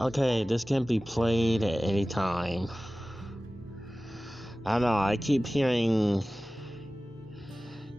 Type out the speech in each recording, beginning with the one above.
Okay, this can be played at any time. I don't know, I keep hearing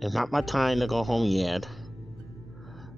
it's not my time to go home yet.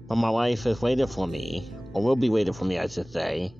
But my wife is waiting for me, or will be waiting for me, I should say.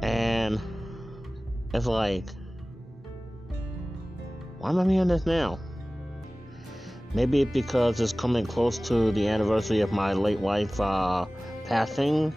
And it's like, why am I hearing this now? Maybe it's because it's coming close to the anniversary of my late wife uh, passing,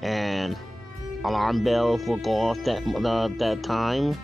and alarm bells will go off that uh, that time.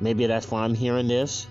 Maybe that's why I'm hearing this.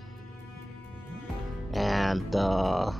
And uh,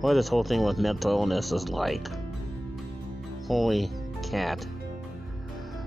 what this whole thing with mental illness is like, holy cat.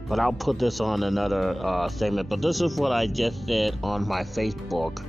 But I'll put this on another uh, segment. But this is what I just did on my Facebook,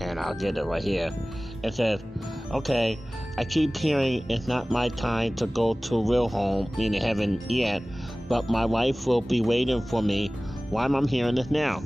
and I'll get it right here. It says, "Okay, I keep hearing it's not my time to go to real home, meaning heaven yet, but my wife will be waiting for me. Why am I hearing this now?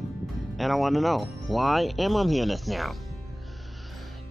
And I want to know why am I hearing this now?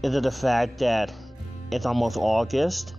Is it the fact that it's almost August,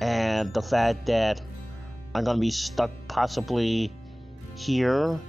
and the fact that I'm gonna be stuck possibly here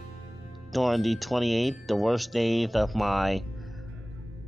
during the 28th, the worst days of my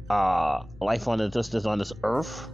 uh, life on existence on this earth.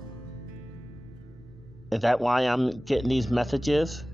Is that why I'm getting these messages?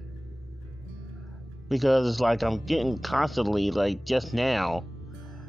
Because it's like I'm getting constantly, like just now,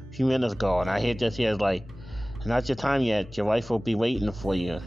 a few minutes ago, and I hear just here, like, not your time yet, your wife will be waiting for you.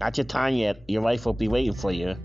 Not your time yet, your wife will be waiting for you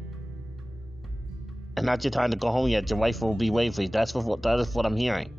and not your time to go home yet. Your wife will be waiting for you. That's what that is what I'm hearing.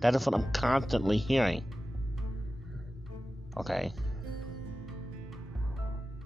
That is what I'm constantly hearing. Okay.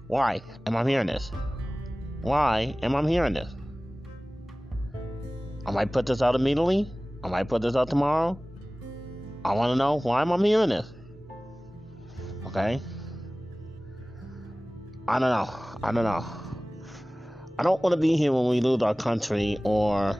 Why am I hearing this? Why am I hearing this? I might put this out immediately. I might put this out tomorrow. I want to know why am I hearing this? Okay. I don't know. I don't know. I don't want to be here when we lose our country or,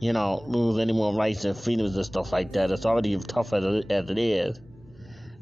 you know, lose any more rights and freedoms and stuff like that. It's already tough as it is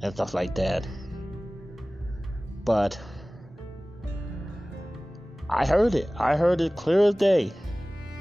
and stuff like that. But I heard it. I heard it clear as day.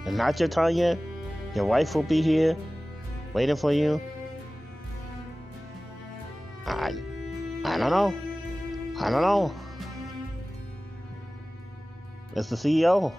And not your time yet. Your wife will be here waiting for you. I I don't know. I don't know. It's the CEO.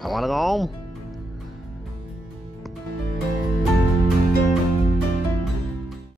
I want to go home.